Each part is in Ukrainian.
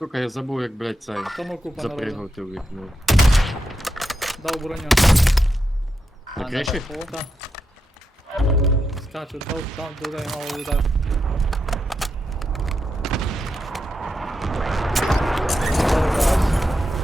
Сука, я забув, як, блядь, цей. Тому купа народу. Запригнути в вікно. Дав броню. На криші? Так. Скачу, дав, дав, дуже мало удар.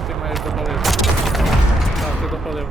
Ти маєш допалити. Так, ти допалив.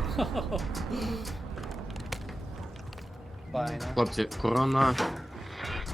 Файно. Хлопці, корона.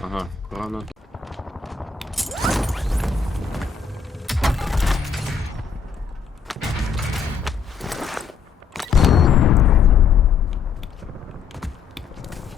Ага, корона.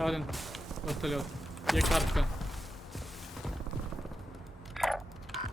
Ще один вертольот. Є картка.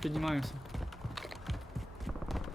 Піднімаємося.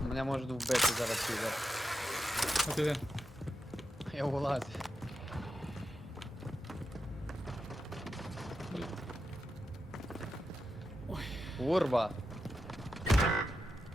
Мене можуть вбити зараз піде. От іде. Я вилазю. Курва.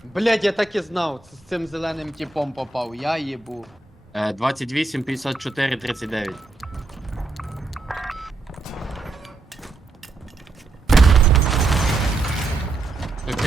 Блять, я так і знав, з цим зеленим типом попав, я їбу. Е, 28, 54, 39.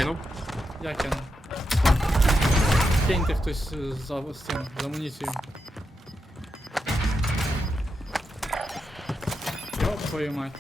Кинув? Я кину. Киньте хтось е, за з цим, за амуніцією. Йоп, твою мать.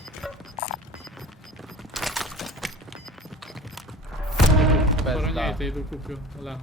Охороняйте, йду куплю Олега.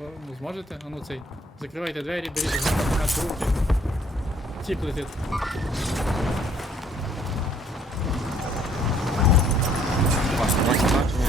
Ну зможете? А ну цей. Закривайте двері, беріть в руки. Тіп летить. Бачу, бачу, бачу, ні.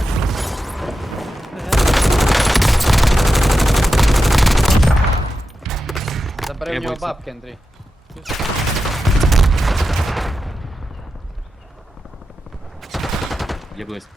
Забери в нього Требується. бабки, Андрій. Є близько.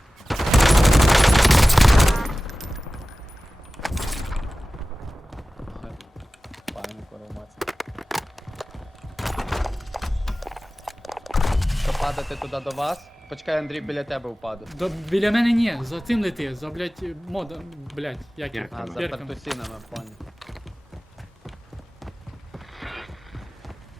Що падати туди до вас? Почекай, Андрій, біля тебе впаду. До, біля мене ні, за цим лети, за блять мода, блять, як їх? А, за пертусінами, понял.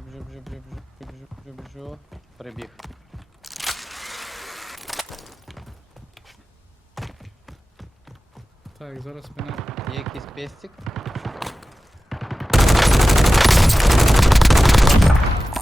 біжу, біжу, біжу, біжу, біжу, біжу, біжу, біжу. Прибіг. Так, зараз мене. Є якийсь пестик.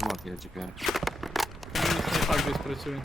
Вот я тепер. Мені ну, так десь працює.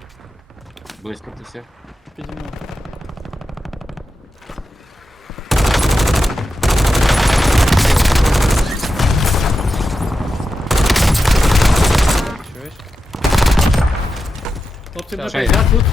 Близько ти всіх. Підіймав. Хлопці, Ще ми є. я тут.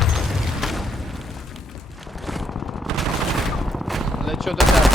Лечу до тебе.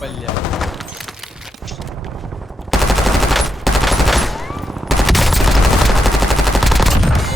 Бля.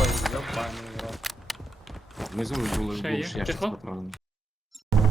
Ой, ёбаный рот. Внизу були Ще є? був ще щось Тихо? патрони.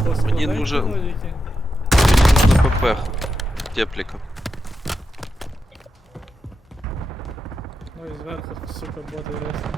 Розкладайте нужен- ролики. Мне нужно ПП. Теплика. І зверху, сука, боти ресні.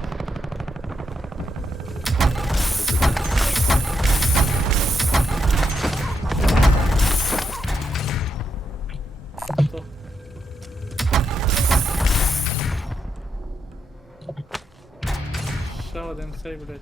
Ще один цей, блядь.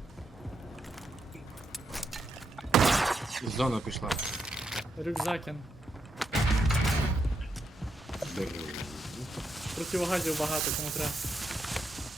Зона пішла. Рюкзакін. Противогазів багато, кому треба.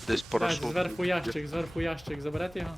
Десь Так, зверху ящик, зверху ящик, заберете його?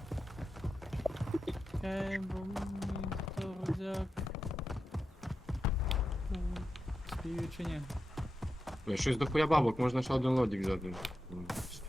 Спію чи ні? Ой, Щось дохуя бабок, можна ще один лодік взяти.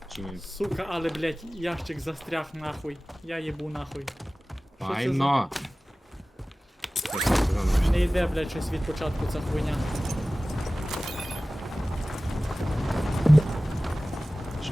Чи ні? Сука, але, блядь, ящик застряг нахуй. Я їбу нахуй. Файно! Не йде, блядь, щось від початку ця хуйня.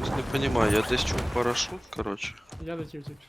Щось не понимаю, я десь чув парашут, короче. Я летів тільки.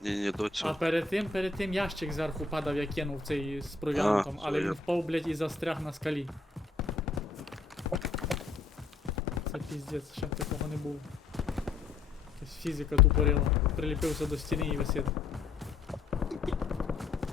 Ні, ні, до А цього. перед тим, перед тим ящик зверху падав, я кинув цей з провіантом, А, але він я- впав, блядь, і застряг на скалі. Це піздець, ще такого не було. Якась фізика тупорила. Приліпився до стіни і висить.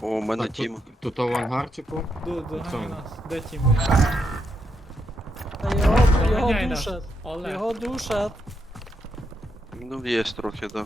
О, у мене Так, тім. тут, тут в ангарчику. До, доганяй Цьому. нас. Де тім? Його, Доганяй нас. душать. Олег, Його душать. Ну, є трохи, да.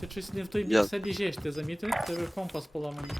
ти щось не в той бік Я- все біжиш, ти замітив? Тебе компас поламаний.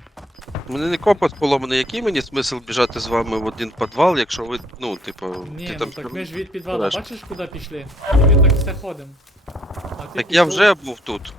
У мене не компас поломаний, який мені смисл біжати з вами в один підвал, якщо ви, ну, типу, Ні, ти ну там. так ми ж від підвала, Береш. бачиш, куди пішли? Ми так все ходимо. А ти Так я пішов, вже був тут.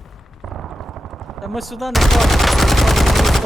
Та ми сюди не ходимо. в.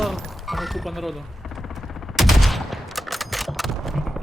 Там купа народу.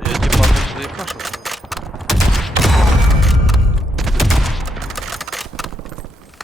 Я типа не заїбашив.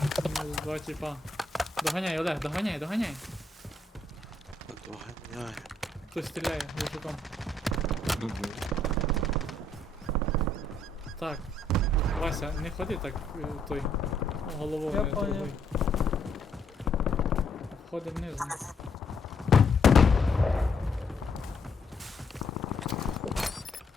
Мінус Два типа. Доганяй, Олег, доганяй, доганяй. Доганяю. Хтось стріляє, глушаком. Так. Вася, не ходи так е, той головою Я не понял. трогай. Ходимо низом.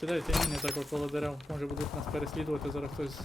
Кидайте міни так около дерев, може будуть нас переслідувати зараз хтось.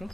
Бачу.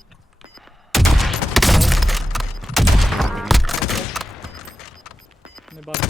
Не бачу.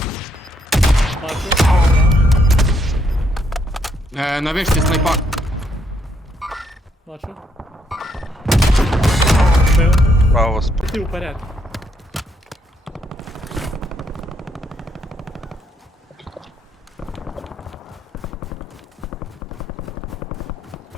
Бачу. Е, на вишці снайпак. Бачу. Бив. Право сп... Ти вперед.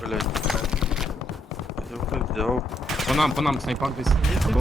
блядь. Взяв. По нам, по нам снайпак десь. Або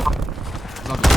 ззаду.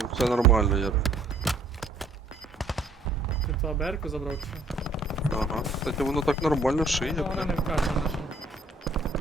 Ну, Все нормально, я. Ти ту АБР-ку забрав чи що? Ага. Кстати, воно так нормально шиє, Ну, вона блядь. не вкачана ще.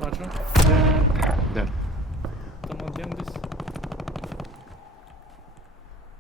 Бачу. Де? Там один десь.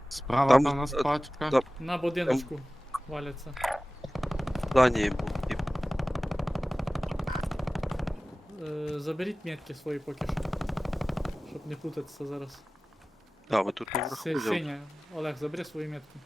Справа Там, там, у нас е, пачка. там- На будиночку валяться. Данії був. тип. Е, заберіть метки свої поки що. Щоб не путатися зараз. А, ви тут наверху Си-. Синя, Олег, забери свої метки.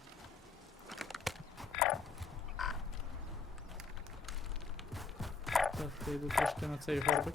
Так, я йду трошки на цей горбик.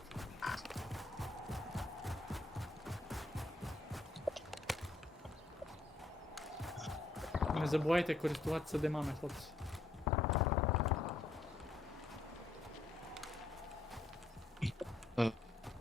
Не забувайте користуватися димами, хлопці.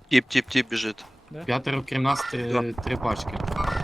Тіп, тіп, тіп біжить. П'ятеро крім нас три, Да. три пачки.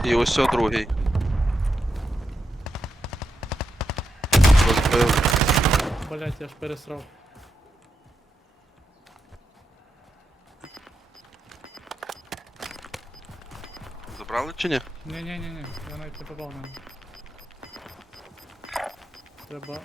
І ось о другий. Розбив. Блять, я ж пересрав. Забрали чи ні? Ні-ні-ні, я навіть не попав на нього. Треба.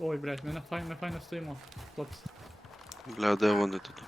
Ой, блядь, ми, на фай... ми файно стоїмо. Хлопці. Бля, де вони тут?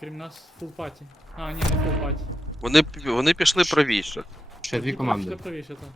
Крім нас фул паті. А, ні, не фул паті. Вони, п- вони пішли правіше. Ще дві команди. пішли правіше, то.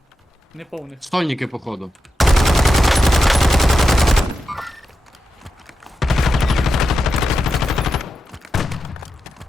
Не повних. Стольники, походу.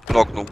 Нокнув.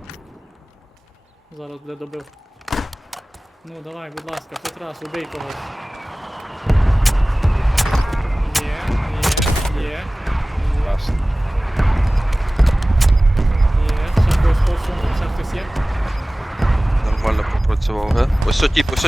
Зараз де добив. Ну давай, будь ласка, хоч раз убий когось. Є, є, є. Страшно. Є, ще хтось є. Нормально попрацював, ге? Ось тіп, ось.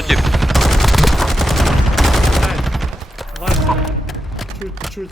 Чуть, чуть.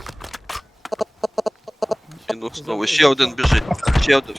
Кинув знову. Ще один біжить. Ще один.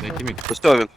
Дайте мій. Ось о він.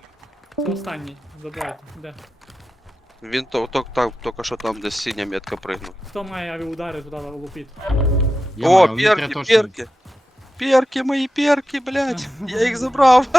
Це останній. Забирайте. Де? Він то, то, так, тільки що там десь синя метка пригнув. Хто має авіаудари туди лупіть? Я О, маю, перки, точно. перки. Перки, мої перки, блядь. Я їх забрав.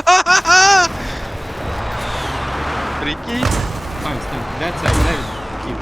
Прикинь. Стань, стань. Де це? Де він? Кіт.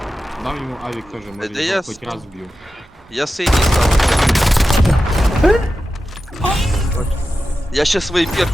Дам йому авік теж, може де його я хоч став? раз б'ю. Я синій став. Я ще свої перки